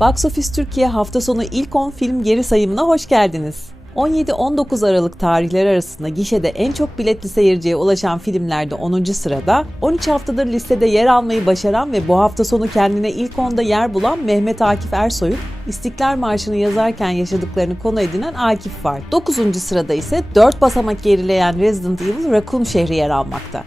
Box Office Türkiye hafta sonu ilk 10 film geri sayımına hoş geldiniz. 17-19 Aralık tarihleri arasında gişede en çok biletli seyirciye ulaşan filmlerde 10. sırada, 13 haftadır listede yer almayı başaran ve bu hafta sonu kendine ilk 10'da yer bulan Mehmet Akif Ersoy'un İstiklal Marşı'nı yazarken yaşadıklarını konu edinen Akif var. 9. sırada ise 4 basamak gerileyen Resident Evil Raccoon şehri yer almakta.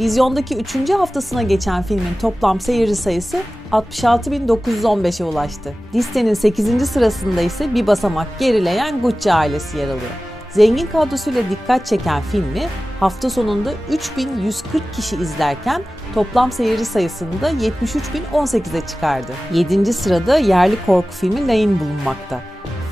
Vizyondaki 3. haftasına geçen filmin toplam seyirci sayısı 66.915'e ulaştı. Listenin 8. sırasında ise bir basamak gerileyen Gucci ailesi yer alıyor. Zengin kadrosuyla dikkat çeken filmi hafta sonunda 3140 kişi izlerken toplam seyirci sayısını da 73.018'e çıkardı. 7. sırada yerli korku filmi Lane bulunmakta.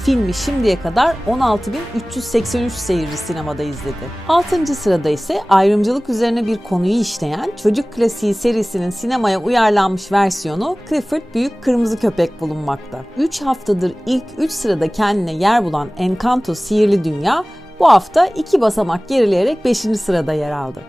Filmi şimdiye kadar 16.383 seyirci sinemada izledi. 6. sırada ise ayrımcılık üzerine bir konuyu işleyen Çocuk Klasiği serisinin sinemaya uyarlanmış versiyonu Clifford Büyük Kırmızı Köpek bulunmakta. 3 haftadır ilk 3 sırada kendine yer bulan Encanto Sihirli Dünya bu hafta 2 basamak gerileyerek 5. sırada yer aldı.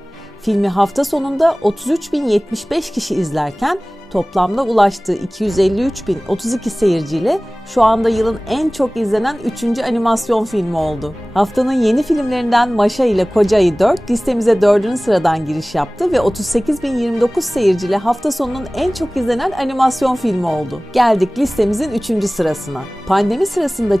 Filmi hafta sonunda 33.075 kişi izlerken toplamda ulaştığı 253.032 seyirciyle şu anda yılın en çok izlenen 3. animasyon filmi oldu. Haftanın yeni filmlerinden Maşa ile Koca Ayı 4 listemize 4. sıradan giriş yaptı ve 38.029 seyirciyle hafta sonunun en çok izlenen animasyon filmi oldu. Geldik listemizin 3. sırasına. Pandemi sırasında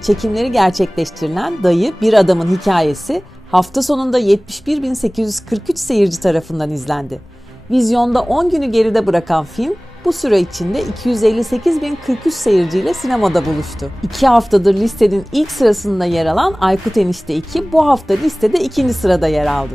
çekimleri gerçekleştirilen Dayı Bir Adamın Hikayesi hafta sonunda 71.843 seyirci tarafından izlendi. Vizyonda 10 günü geride bırakan film bu süre içinde 258.043 seyirciyle sinemada buluştu. 2 haftadır listenin ilk sırasında yer alan Aykut Enişte 2 bu hafta listede ikinci sırada yer aldı.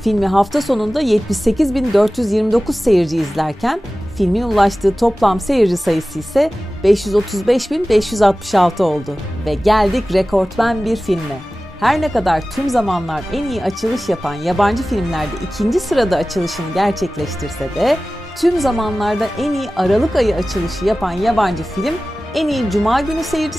Filmi hafta sonunda 78.429 seyirci izlerken filmin ulaştığı toplam seyirci sayısı ise 535.566 oldu. Ve geldik rekortmen bir filme. Her ne kadar tüm zamanlar en iyi açılış yapan yabancı filmlerde ikinci sırada açılışını gerçekleştirse de tüm zamanlarda en iyi Aralık ayı açılışı yapan yabancı film, en iyi Cuma günü seyirci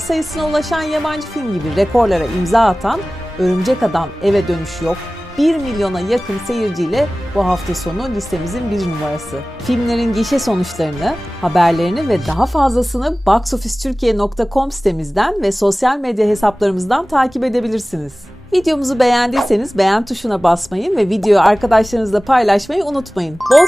sayısına ulaşan yabancı film gibi rekorlara imza atan Örümcek Adam Eve Dönüş Yok, 1 milyona yakın seyirciyle bu hafta sonu listemizin bir numarası. Filmlerin gişe sonuçlarını, haberlerini ve daha fazlasını boxofficetürkiye.com sitemizden ve sosyal medya hesaplarımızdan takip edebilirsiniz. Videomuzu beğendiyseniz beğen tuşuna basmayı ve videoyu arkadaşlarınızla paylaşmayı unutmayın. Bol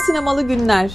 sinemalı günler.